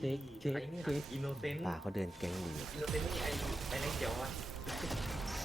เจ๊กเจ๊กไอ้เนี่ยเจ๊ก อินโนเซนต์ป่าเขาเดินแก๊งดีอินโนเซนต์นี่ไอ้ไอ้ในเขียวอะ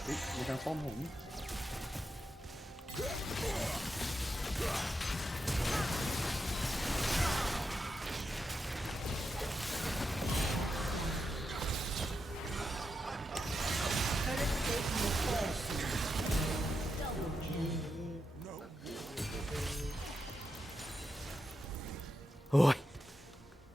เฮ้ยมีทางป้อมผม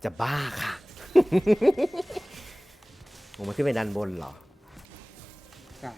จะบ้าค่ะ ผมมาขึ้นไปด้านบนเหรอ ใช่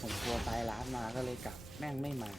ผมกลัวตายร้านมาก็เลยกลับแม่งไม่มา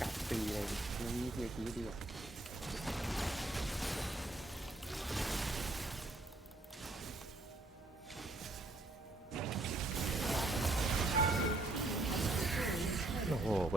กลับฟรีเลยยังมีเทียทีเดียว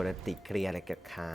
โอ้โหกดติเคลียร์อะไรเกิดขา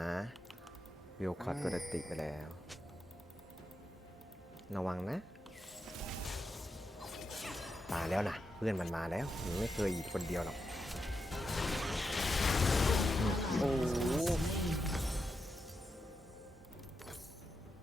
วิวคอร์ดกดติไปแล้ว ระวังนะตายแล้วนะเพื่อนมันมาแล้วมันไม่เคยอยู่คนเดียวหรอกโอ้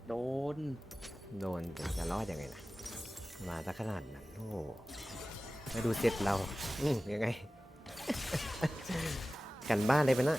โดน โดนจะจะรอดยังไงนะมาซะขนาดนั้นโอ้มาดูเสร็จเรา อืยังไง กันบ้านเลยไปนะ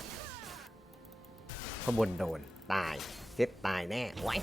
ขบวนโดน ตาย เซตตายแน่ไว้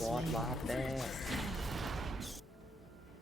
วอดวาดแด้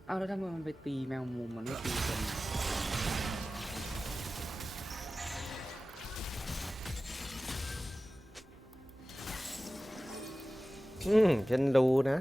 เอาแล้วทำไมมันไปตีแมวมุมมันไม่ตีคนอืม ฉันรู้นะ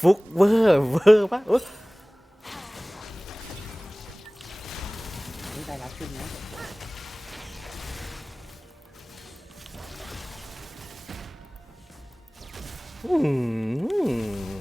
ฟุกเวอร์เวอร์ปะอุ๊ยเฮ้ยได้รับขึ้นนะอืม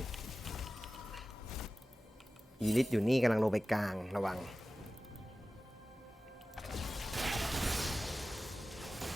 อีลิทอยู่นี่กำลังลงไปกลางระวัง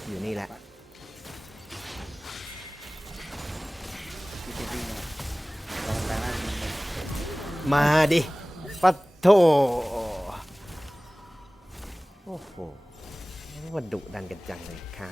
อยู่นี่แหละ มาดิปัดโถโอ้โหว่าดุดันกันจังเลยค่ะ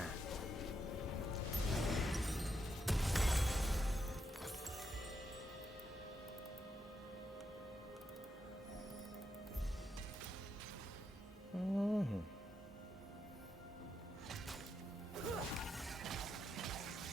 อืม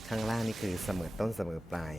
ข้างล่างนี่คือเสมอต้นเสมอปลาย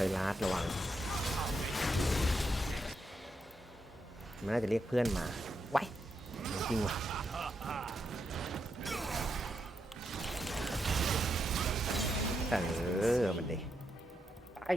ไซรัสระวัง มันน่าจะเรียกเพื่อนมา ไว้จริงว่ะเออ มันดิไอ้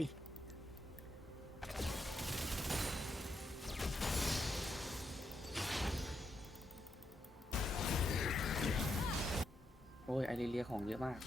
โอ้ยไอริเลียของเยอะมาก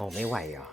โอ้ไม่ไหวเหรอ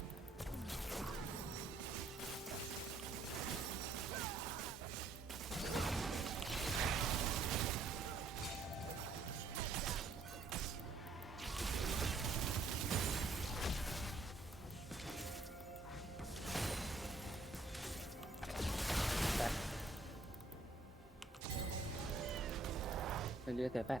ไอเลียแต่แปะ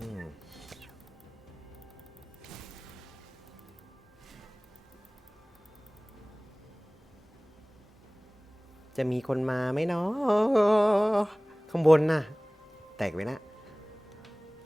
อืม จะมีคนมาไหมเนาะข้างบนน่ะ แตกไปนะ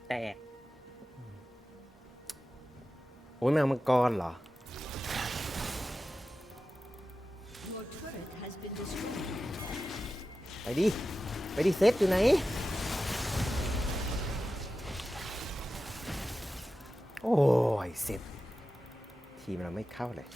แตกโอ้ยแมวมังกรเหรอ Your turret has been destroyed. ไปดิ ไปดิเซตอยู่ไหน โอ้ยเซตทีมเราไม่เข้าเลย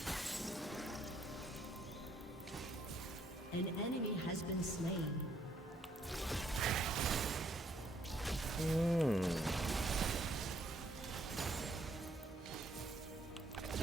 An enemy has been slain. อืม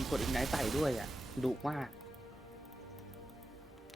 กดอีกไนท์ใส่ด้วยอะดุมาก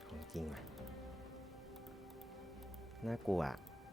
ของจริงว่ะน่ากลัว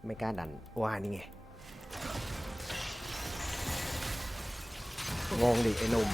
ไม่กล้าดันว่านี่ไงงงดิไอ้หนุ่ม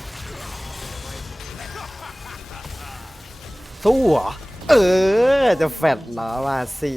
สู้เหรอ เออ จะแฟดเหรอว่าสิ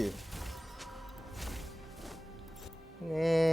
แน่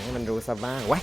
ให้มันรู้ซะบ้างไว้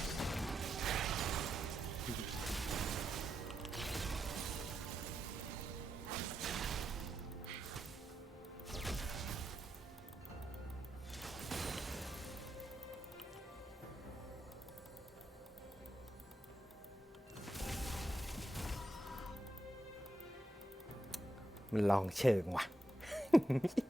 มันลองเชิงว่ะ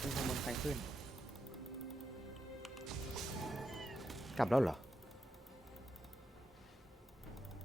ขึ้นข้างบนใครขึ้น กลับแล้วเหรอ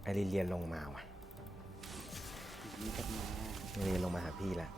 ไอริเลียนลงมาว่ะมีกันมาไอริเลียนลงมาหาพี่แล้ว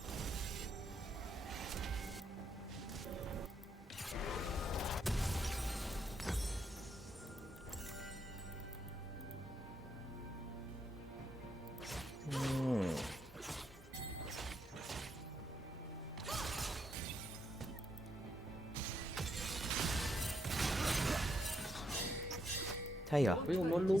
ใช่เหรอ เฮ้ยผมโดนลุง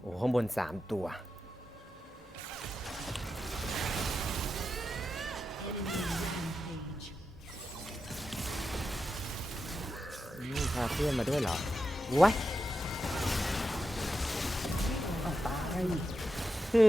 โอ้ข้างบนสามตัว นี่พาเพื่อนมาด้วยเหรอวะอ้ายตายฮึ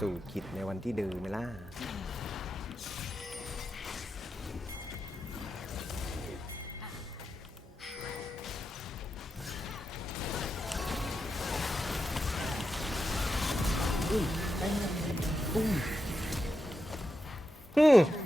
สู่ขิดในวันที่ดื้อไหมล่ะ อืม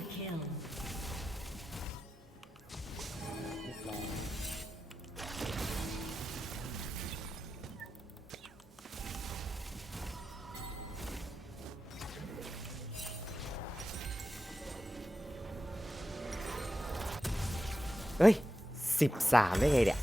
สิบสามได้ไงเนี่ย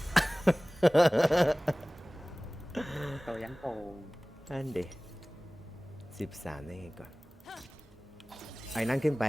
ตัวยังโตนั่นเดสิบสามได้ไงก่อนไอ้นั่นขึ้นไป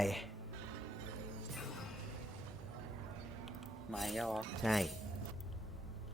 ไม่ก็ใช่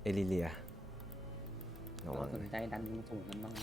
เอลิเลียระวังสนใจดันสูงกันบ้างไหม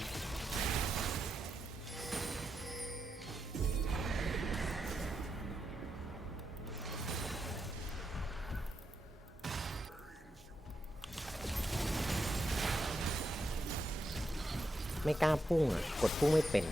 ไม่กล้าพุ่งอะ กดพุ่งไม่เป็น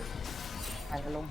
ใครก็ลง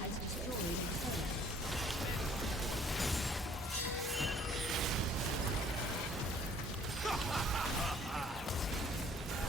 Has destroyed a turret.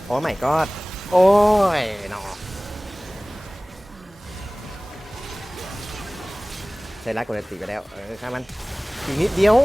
โอ้ไม่กอดโอ้ยหนอใช้รักกดติไปแล้ว เออข้ามัน อีกนิดเดียว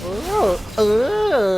เออ เออ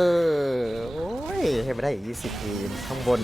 โอ้ย ให้ไปได้อีกยี่สิบทีมข้างบน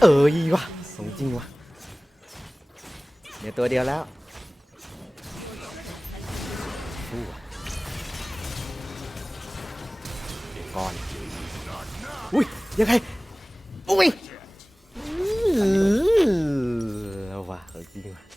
เออยีวะของจริงวะเดี๋ยวตัวเดียวแล้วสู้ก่อน อุ้ยยังไงอุ้ย อือเอ